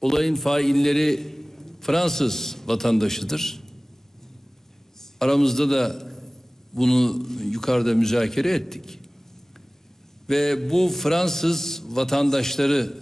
Olayın failleri Fransız vatandaşıdır. Aramızda da bunu yukarıda müzakere ettik. Ve bu Fransız vatandaşları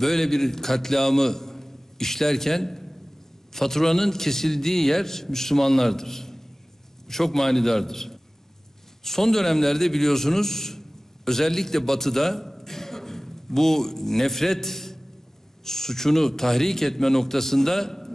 böyle bir katliamı işlerken faturanın kesildiği yer Müslümanlardır. Çok manidardır. Son dönemlerde biliyorsunuz özellikle batıda bu nefret suçunu tahrik etme noktasında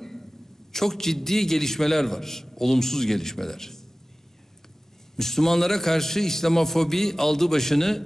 çok ciddi gelişmeler var. Olumsuz gelişmeler. Müslümanlara karşı İslamofobi aldı başını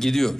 gidiyor.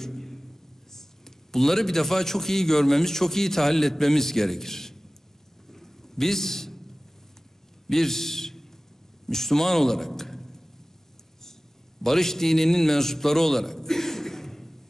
Bunları bir defa çok iyi görmemiz, çok iyi tahlil etmemiz gerekir. Biz bir Müslüman olarak barış dininin mensupları olarak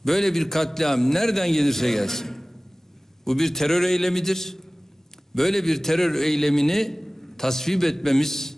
böyle bir katliam nereden gelirse gelsin bu bir terör eylemidir. Böyle bir terör eylemini tasvip etmemiz,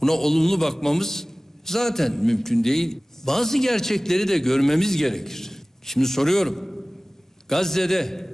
buna olumlu bakmamız zaten mümkün değil. Bazı gerçekleri de görmemiz gerekir. Şimdi soruyorum. Gazze'de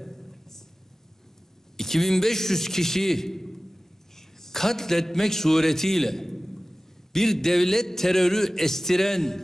2500 kişiyi katletmek suretiyle bir devlet terörü estiren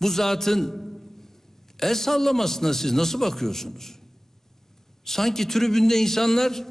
bu zatın el sallamasına siz nasıl bakıyorsunuz? Sanki tribünde insanlar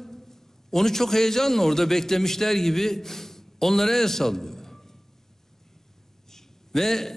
onu çok heyecanla orada beklemişler gibi onlara el sallıyor. Ve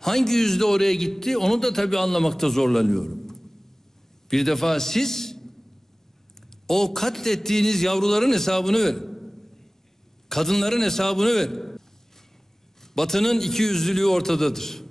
hangi yüzde oraya gitti onu da tabii anlamakta zorlanıyorum. Bir defa siz o katlettiğiniz yavruların hesabını verin. Kadınların hesabını verin. Batının iki yüzlülüğü ortadadır.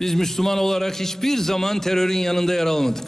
Biz Müslüman olarak hiçbir zaman terörün yanında yer almadık.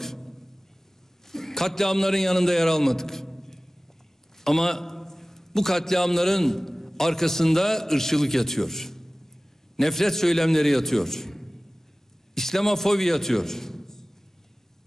Katliamların yanında yer almadık. Ama bu katliamların arkasında ırkçılık yatıyor. Nefret söylemleri yatıyor. İslamofobi yatıyor.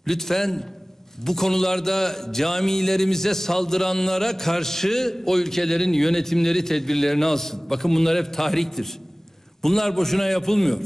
Lütfen bu konularda camilerimize saldıranlara karşı o ülkelerin yönetimleri tedbirlerini alsın. Bakın bunlar hep tahriktir. Bunlar boşuna yapılmıyor.